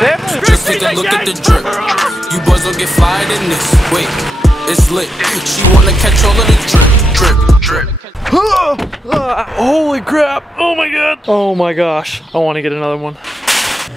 Definitely. Just take a look at the drip. You boys don't get fired in this. Wait, it's lit. She wanna catch all of the drip, drip, drip. Holy crap! Oh my god! Oh my gosh! I want to get another one.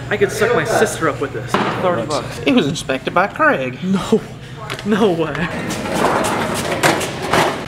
I could suck my sister up with this. 30 bucks. He was inspected by Craig. No. No way.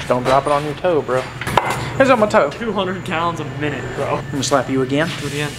Don't drop it on your toe, bro. Here's on my toe. 200 gallons a minute, bro. I'm gonna slap you again. Do it again.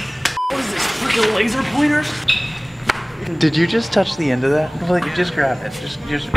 what is? Freaking laser pointers? Did you just touch the end of that? Like you just grab it. Just, just.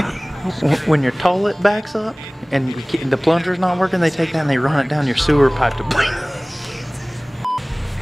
when your toilet backs up and you ca- the plunger's not working, they take that and they run it down your sewer pipe to.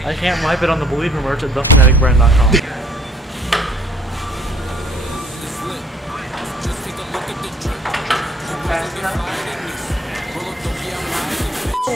I can't wipe it on the Believer merch at thefinaticbrand.com.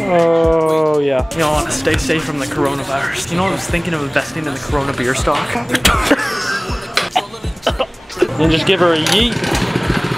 Oh yeah. You know, I want to stay safe from the coronavirus. You know, I was thinking of investing in the Corona beer stock. and just give her a yeet.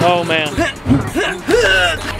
Oh man.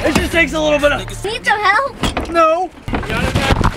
it just takes a little bit of. Need some help? No.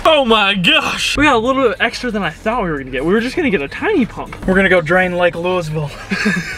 Oh my gosh. We got a little bit extra than I thought we were gonna get. We were just gonna get a tiny pump. We're gonna go drain Lake Lewisville.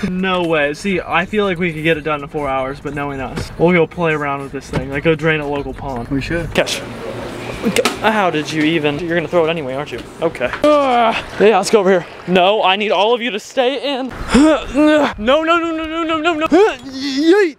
No way. See, I feel like we could get it done in four hours, but knowing us, we'll go play around with this thing. Like go drain a local pond. We should. Catch. How did you even? You're gonna throw it anyway, aren't you? Okay. Ah, yeah, let's go over here. No, I need all of you to stay in. No, no, no, no, no, no, no, no. Yeet.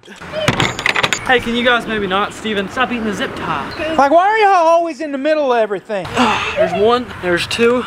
Hey, can you guys maybe not, Steven? Stop eating the zip tie. Like, why are y'all always in the middle of everything? There's one, there's two.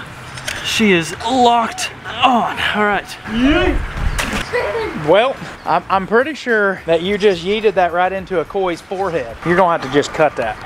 She is locked on. All right. Well, I'm, I'm pretty sure that you just yeeted that right into a koi's forehead. You're gonna have to just cut that.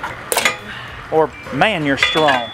Or, man, you're strong.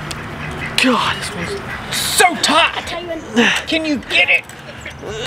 God, this one's So tight! Can you get it?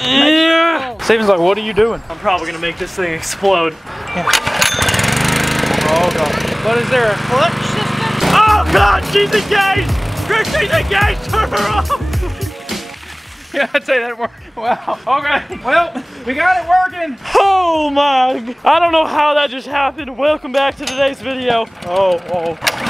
Yeah. Steven's like, what are you doing? I'm probably gonna make this thing explode. Oh, God. But is there a clutch system? Oh God, she's engaged! Chris, she's engaged! Turn her off! Yeah, I'd say that worked. Wow. Okay. Well, we got it working. Oh my! g- I don't know how that just happened. Welcome back to today's video. Oh, oh.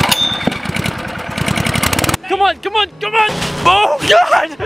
Come on, come on, come on! Oh God!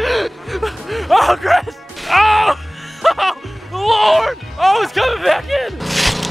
Oh Chris! Oh! Lord! Oh, it's coming back in!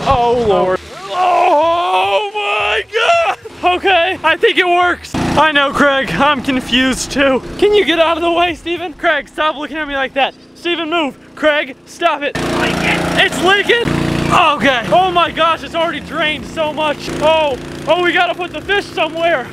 Oh Lord! Oh my God! Okay, I think it works. I know, Craig. I'm confused too. Can you get out of the way, Steven? Craig, stop looking at me like that. Steven, move. Craig, stop it. It's leaking. Okay. Oh my gosh, it's already drained so much. Oh, oh, we gotta put the fish somewhere.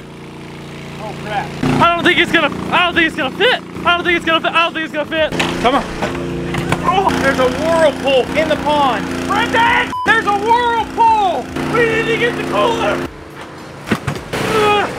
Oh, crap. I don't think it's gonna. I don't think it's gonna fit. I don't think it's gonna fit. I don't think it's gonna fit. Come on. Oh, there's a whirlpool. In the pond. Brenten, there's a whirlpool. We need to get the cooler. Ugh.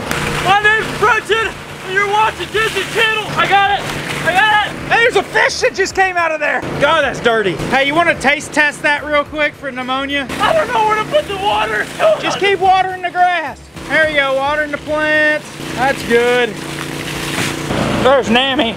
My name's Brenten, and you're watching Disney Channel. I got it. I got it. Hey, there's a fish that just came out of there. God, that's dirty. Hey, you want to taste test that real quick for pneumonia? I don't know where to put the water. Just keep watering the grass. There you go, watering the plants. That's good. There's Nammy.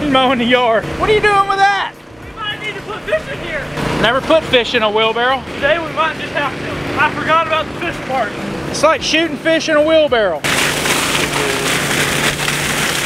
He's mowing the yard. What are you doing with that? We might need to put fish in here. Never put fish in a wheelbarrow. Today we might just have to. I forgot about the fish part. It's like shooting fish in a wheelbarrow.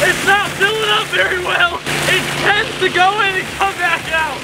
It's not filling up very well. It tends to go in and come back out.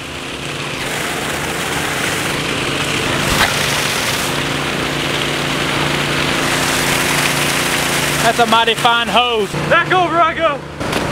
That's a mighty fine hose. Back over I go.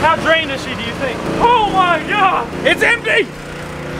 How drained is she, do you think? Oh my God. It's empty!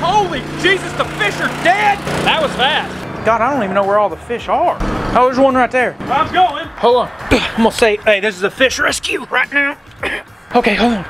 Holy Jesus, the fish are dead! That was fast. God, I don't even know where all the fish are. Oh, there's one right there. I'm going. Hold on. I'm gonna say, hey, this is a fish rescue right now. Okay, hold on.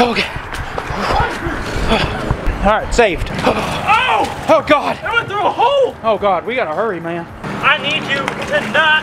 Okay. All right, saved. Oh, Oh God. I went through a hole. Oh God, we gotta hurry, man. I need you to not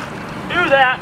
do that.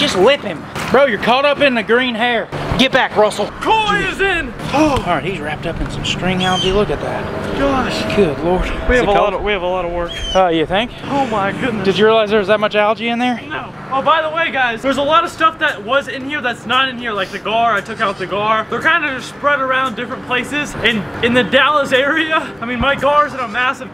Just lip him. Bro, you're caught up in the green hair. Get back, Russell. Koi is in. Oh. All right, he's wrapped up in some string algae. Look at that. Gosh. Good Lord. We have a lot of we have a lot of work. Uh, you think? Oh my goodness. Did you realize there was that much algae in there? No. Oh, by the way, guys, there's a lot of stuff that was in here that's not in here, like the gar. I took out the gar. They're kind of just spread around different places. In in the Dallas area, I mean, my gar's in a massive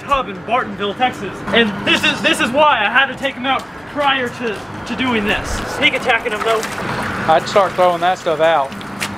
tub in Bartonville, Texas, and this is this is why I had to take them out prior to to doing this. Sneak attacking them though. I'd start throwing that stuff out.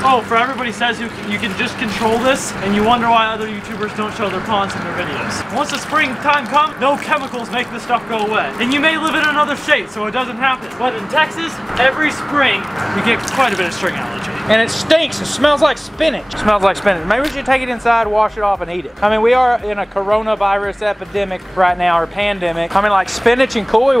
Oh, for everybody says you can, you can just control this, and you wonder why other YouTubers don't show their ponds in their videos. Once the springtime comes, no chemicals make this stuff go away. And you may live in another state, so it doesn't happen. But in Texas, every spring, we get quite a bit of string algae. And it stinks. It smells like spinach. It smells like spinach. Maybe we should take it inside, wash it off, and eat it. I mean, we are in a coronavirus epidemic right now, or pandemic. I mean, like spinach and koi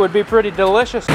would be pretty delicious.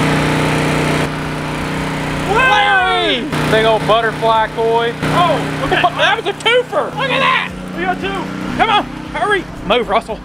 Larry! Big old butterfly koi. Oh, okay. that was a twofer. Look at that. we got two. Come on, hurry. Move, Russell.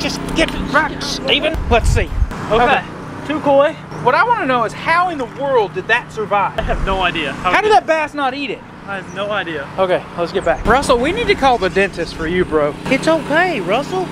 Just get right, Steven. Let's see. Okay. Two koi. What I want to know is how in the world did that survive? I have no idea. How did that bass not eat it? I have no idea. Okay, let's get back. Russell, we need to call the dentist for you, bro. It's okay, Russell.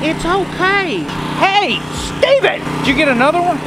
It's okay. Hey, Steven! Did you get another one?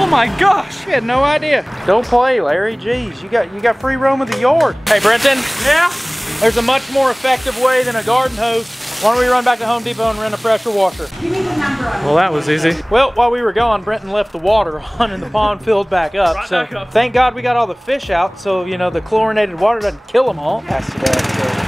Oh my gosh. You had no idea. Don't play, Larry. Jeez, you got you got free roam of the yard. Hey, Brenten, Yeah? there's a much more effective way than a garden hose. Why don't we run back to Home Depot and rent a pressure washer? Give me the number. Well, that was easy. Well, while we were gone, Brenten left the water on and the pond filled back up. Right so back up. thank God we got all the fish out, so you know the chlorinated water doesn't kill them all. That's the bad.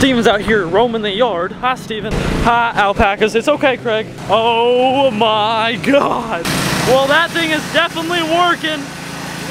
Steven's out here roaming the yard. Hi, Steven. Hi, alpacas. It's okay, Craig. Oh my God. Well, that thing is definitely working.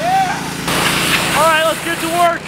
Yeah. All right, let's get to work.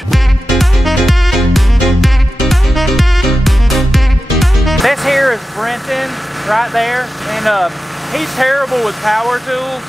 This here is Brenten, right there, and uh, he's terrible with power tools,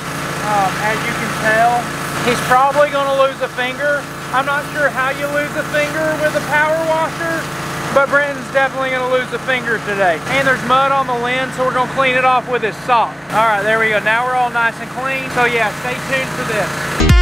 um, as you can tell. He's probably going to lose a finger. I'm not sure how you lose a finger with a power washer, but Brenten's definitely going to lose a finger today. And there's mud on the lens, so we're going to clean it off with his sock. All right, there we go. Now we're all nice and clean. So yeah, stay tuned for this.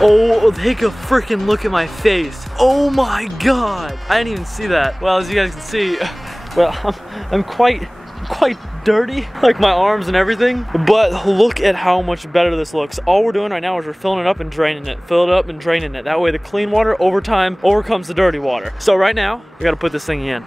Oh, take a freaking look at my face. Oh my God. I didn't even see that. Well, as you guys can see, well, I'm, I'm quite, quite dirty, like my arms and everything. But look at how much better this looks. All we're doing right now is we're filling it up and draining it. Fill it up and draining it. That way the clean water over time overcomes the dirty water. So right now, we gotta put this thing in.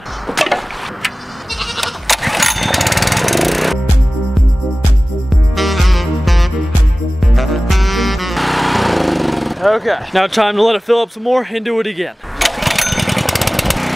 Okay, now time to let it fill up some more and do it again.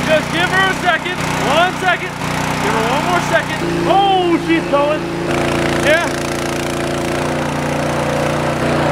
Just give her a second, one second, give her one more second. Oh, she's going. Yeah,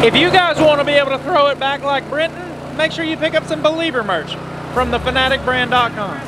If you guys want to be able to throw it back like Brenten, make sure you pick up some Believer merch from thefinaticbrand.com.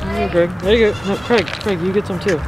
There you go, Greg. There you go. No, Craig, Craig, you get some too.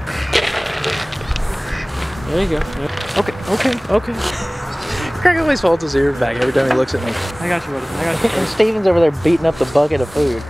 There you go. Yep. Okay, okay, okay. Craig always folds his ears back every time he looks at me. I got you, buddy. I got you. And Steven's over there beating up the bucket of food.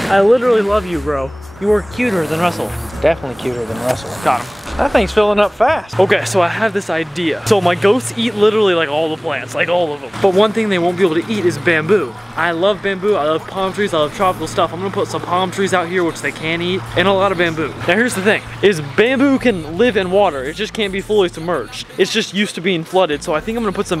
I literally love you, bro. You are cuter than Russell. Definitely cuter than Russell. Got him. That thing's filling up fast. Okay, so I have this idea. So my goats eat literally like all the plants, like all of them. But one thing they won't be able to eat is bamboo. I love bamboo, I love palm trees, I love tropical stuff. I'm gonna put some palm trees out here, which they can eat, and a lot of bamboo. Now here's the thing, is bamboo can live in water. It just can't be fully submerged. It's just used to being flooded. So I think I'm gonna put some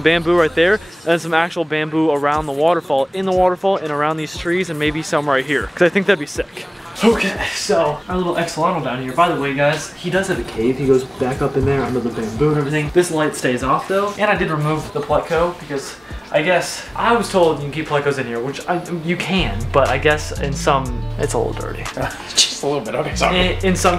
bamboo right there, and some actual bamboo around the waterfall, in the waterfall, and around these trees, and maybe some right here. Cause I think that'd be sick. Okay, so our little Exolano down here. By the way, guys, he does have a cave. He goes back up in there under the bamboo and everything. This light stays off though, and I did remove the Pleco because I guess I was told you can keep Plecos in here, which I, you can, but I guess in some it's a little dirty. Just a little bit. Okay, sorry. In, in some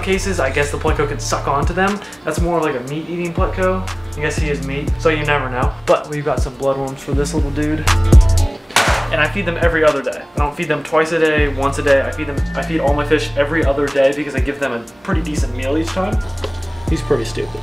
cases, I guess the Pleco can suck onto them. That's more like a meat-eating Pleco. I guess he is meat, so you never know. But we've got some bloodworms for this little dude. And I feed them every other day. I don't feed them twice a day, once a day. I feed them. I feed all my fish every other day because I give them a pretty decent meal each time. He's pretty stupid.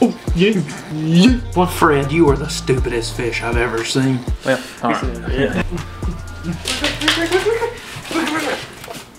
Oh, yeah, yeah. Well, friend, you are the stupidest fish I've ever seen. Well, all right.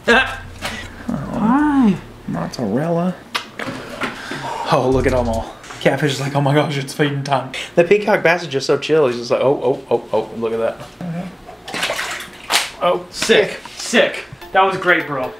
Yeah. Hi, mozzarella. Oh, look at them all. Catfish is like, oh my gosh, it's feeding time. The peacock bass is just so chill. He's just like, oh, oh, oh, oh, look at that. Oh, sick, sick. That was great, bro.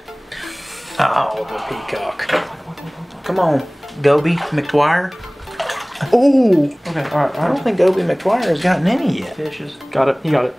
Oh, the peacock. Come on, Goby McGuire. Oh, Okay, all right, I don't think Goby McGuire has gotten any yet. Fishes. Got it. He got it.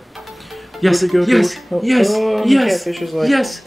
Yes, it go, yes, Oh, yes, oh, yes, catfish is like- yes.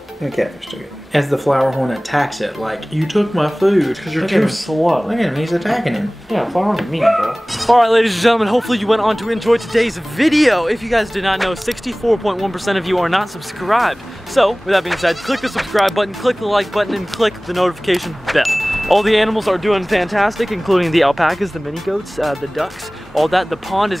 The catfish took it. As the flower horn attacks it, like, you took my food. Because You're too slow. Look at him, he's attacking him. Yeah, flower horn mean, bro. All right, ladies and gentlemen, hopefully you went on to enjoy today's video. If you guys did not know, 64.1% of you are not subscribed. So, with that being said, click the subscribe button, click the like button, and click the notification bell. All the animals are doing fantastic, including the alpacas, the mini goats, uh, the ducks, all that. The pond is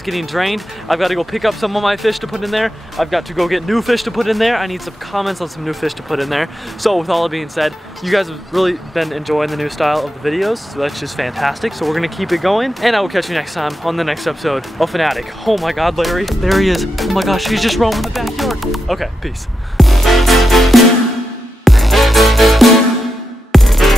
getting drained. I've got to go pick up some of my fish to put in there. I've got to go get new fish to put in there. I need some comments on some new fish to put in there. So with all that being said, you guys have really been enjoying the new style of the videos. So that's just fantastic. So we're gonna keep it going. And I will catch you next time on the next episode of Finatic. Oh my God, Larry. There he is. Oh my gosh, he's just roaming the backyard. Okay, peace.